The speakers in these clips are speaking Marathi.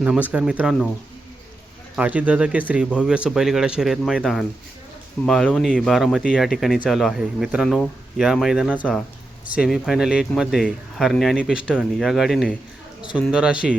नमस्कार मित्रांनो. अजितदादा केसरी भव्य असं बैलगाडा शर्यत मैदान माळवणी बारामती या ठिकाणी चालू आहे. मित्रांनो या मैदानाचा सेमीफायनल एकमध्ये हरणे आणि पिस्टन या गाडीने सुंदर अशी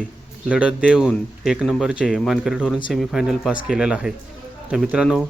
लढत देऊन एक नंबरचे मानकरी ठरून सेमीफायनल पास केलेला आहे. तर मित्रांनो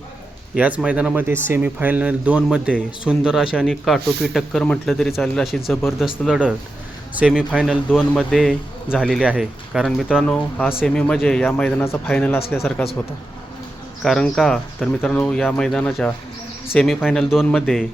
याच मैदानामध्ये सेमीफायनल दोनमध्ये सुंदर अशी आणि काटोकी टक्कर म्हटलं तरी चालेल अशी जबरदस्त लढत सेमीफायनल दोनमध्ये झालेली आहे. कारण मित्रांनो हा सेमी म्हणजे या मैदानाचा फायनल असल्यासारखाच होता. कारण का? तर मित्रांनो या मैदानाच्या सेमीफायनल दोनमध्ये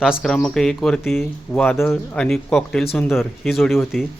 तास क्रमांक एकवरती वादळ आणि कॉकटेल सुंदर ही जोडी होती.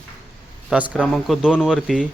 तास क्रमांक दोनवरती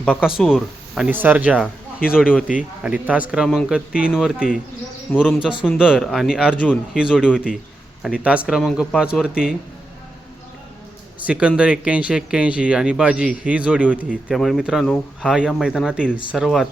बकासूर आणि सर्जा ही जोडी होती. आणि तास क्रमांक तीनवरती मुरुमचा सुंदर आणि अर्जुन ही जोडी होती. आणि तास क्रमांक पाचवरती सिकंदर एक्क्याऐंशी एक्क्याऐंशी आणि बाजी ही जोडी होती. त्यामुळे मित्रांनो हा या मैदानातील सर्वात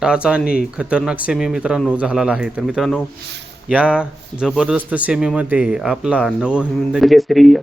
टाचा आणि खतरनाक सेमी मित्रांनो झालेला आहे. तर मित्रांनो या जबरदस्त सेमीमध्ये आपला नवहिंद केसरी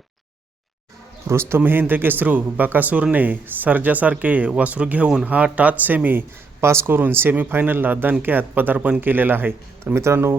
रुस्तम हिंद केसरू बकासूरने सर्जासारखे वासरू घेऊन हा टाच सेमी पास करून सेमीफायनलला दणक्यात पदार्पण केलेलं आहे. तर मित्रांनो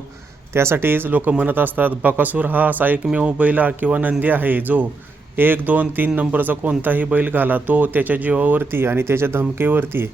त्यासाठीच लोक म्हणत असतात बकासूर हा असा एकमेव बैला किंवा नंदी आहे जो एक दोन तीन नंबरचा कोणताही बैल घाला तो त्याच्या जीवावरती आणि त्याच्या धमकीवरती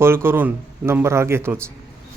पळ करून नंबर हा घेतोच.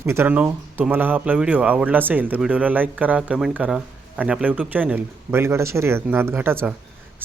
मित्रांनो तुम्हाला हा आपला व्हिडिओ आवडला असेल तर व्हिडिओला लाईक करा कमेंट करा आणि आपला यूट्यूब चॅनल बैलगाडा शर्यत नादघाटाचा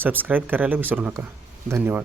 सबस्क्राईब करायला विसरू नका. धन्यवाद.